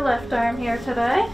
left arm here today.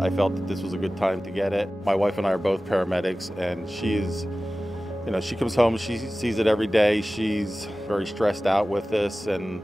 I felt that this was a good time to get it. My wife and I are both paramedics, and she's, you know, she comes home, she sees it every day. She's very stressed out with this, and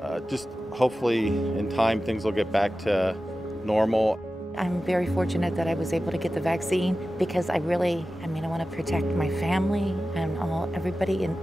uh, just hopefully in time things will get back to normal. I'm very fortunate that I was able to get the vaccine because I really, I mean, I want to protect my family and all everybody, and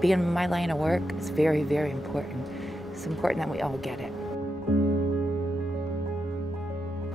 being in my line of work is very, very important. It's important that we all get it.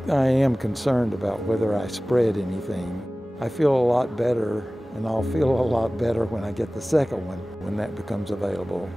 I am concerned about whether I spread anything. I feel a lot better, and I'll feel a lot better when I get the second one, when that becomes available,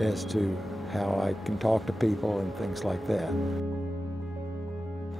as to how I can talk to people and things like that.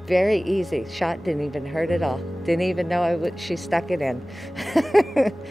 Very easy. Shot didn't even hurt at all. Didn't even know I would, she stuck it in.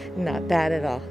Not bad at all.